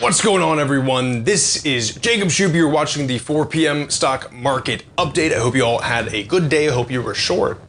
What's going on, everyone? This is Jacob Shub. You're watching the 4 p.m. stock market update. I hope you all had a good day. I hope you were short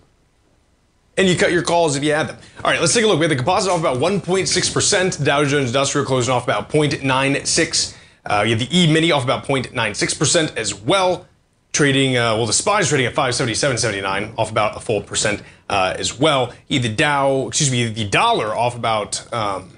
and you cut your calls if you had them. All right, let's take a look. We had the composite off about 1.6%, Dow Jones Industrial closing off about 0.96. Uh, you have the E-mini off about 0.96% as well. Trading, uh, well, the SPY is trading at 577.79, off about a full percent uh, as well. The Dow, excuse me, the dollar off about. Um,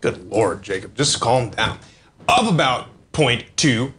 Good Lord, Jacob, just calm down. Up about 0.2,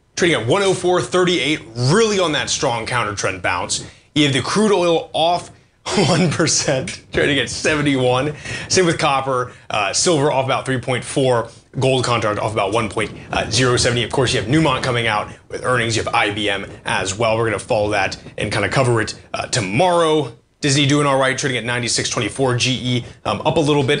trading at 104.38, really on that strong counter trend bounce. You have the crude oil off 1%, trading at 71. Same with copper, uh, silver off about 3.4, gold contract off about 1.070. Of course, you have Newmont coming out with earnings. You have IBM as well. We're going to follow that and kind of cover it uh, tomorrow. Disney doing all right, trading at 96.24. GE um, up a little bit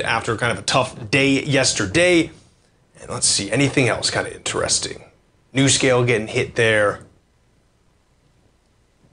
after kind of a tough day yesterday. And let's see, anything else kind of interesting? NuScale getting hit there.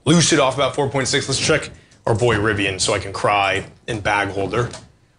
Lucid off about 4.6. Let's check our boy Rivian so I can cry in bag holder.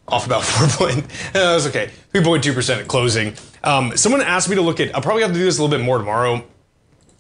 Off about 4. Point, that's okay. 3.2% at closing. Um, someone asked me to look at, I'll probably have to do this a little bit more tomorrow.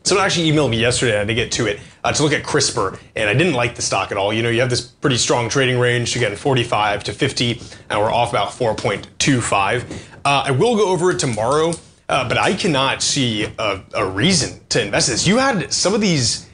Someone actually emailed me yesterday, I had to get to it, uh, to look at CRISPR, and I didn't like the stock at all. You know, you have this pretty strong trading range, again, 45 to 50, and we're off about 4.25. Uh, I will go over it tomorrow, uh, but I cannot see a, a, reason to invest in this. You had some of these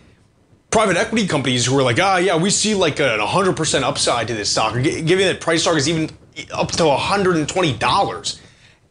private equity companies who are like, ah, yeah, we see like an 100% upside to this stock, or giving it price targets even up to $120.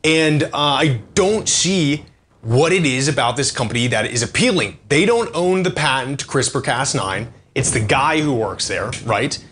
And uh, I don't see what it is about this company that is appealing. They don't own the patent to CRISPR Cas9. It's the guy who works there, right?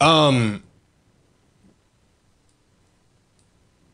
Um,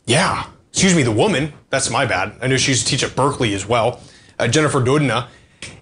yeah, excuse me, the woman. That's my bad. I know she used to teach at Berkeley as well, uh, Jennifer Doudna.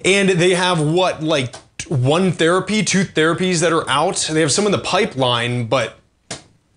And they have what, like one therapy, two therapies that are out. They have some in the pipeline, but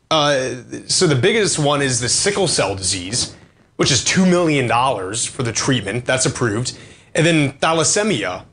uh, so the biggest one is the sickle cell disease which is $2 million for the treatment. That's approved. And then thalassemia,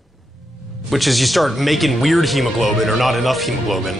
which is you start making weird hemoglobin or not enough hemoglobin.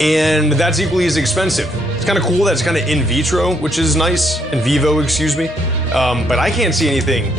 And that's equally as expensive. It's kind of cool that it's kind of in vitro, which is nice, in vivo, excuse me. Um, but I can't see anything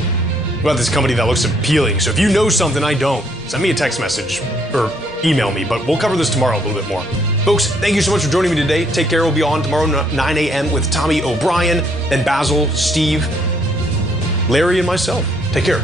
about this company that looks appealing. So if you know something I don't, send me a text message or email me. But we'll cover this tomorrow a little bit more. Folks, thank you so much for joining me today. Take care. We'll be on tomorrow 9 a.m. with Tommy O'Brien, then Basil, Steve, Larry, and myself. Take care.